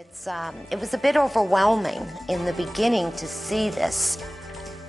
It's, um, it was a bit overwhelming in the beginning to see this,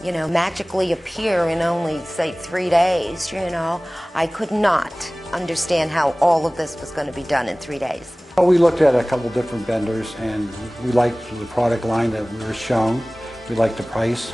you know, magically appear in only, say, three days, you know. I could not understand how all of this was going to be done in three days. Well, we looked at a couple different vendors and we liked the product line that we were shown. We liked the price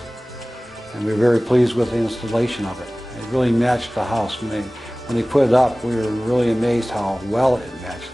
and we were very pleased with the installation of it. It really matched the house. When they, when they put it up, we were really amazed how well it matched.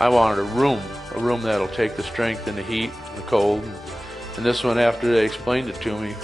I wanted a room, a room that'll take the strength and the heat and the cold. And this one, after they explained it to me,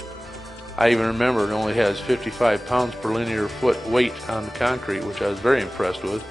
I even remember it only has 55 pounds per linear foot weight on the concrete, which I was very impressed with.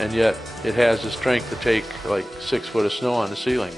And yet, it has the strength to take like six foot of snow on the ceiling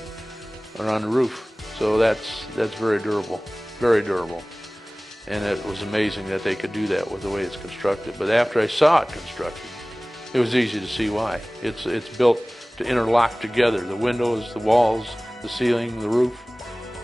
or on the roof. So that's that's very durable, very durable. And it was amazing that they could do that with the way it's constructed. But after I saw it constructed, it was easy to see why. It's it's built to interlock together. The windows, the walls, the ceiling, the roof,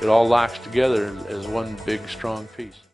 it all locks together as one big strong piece.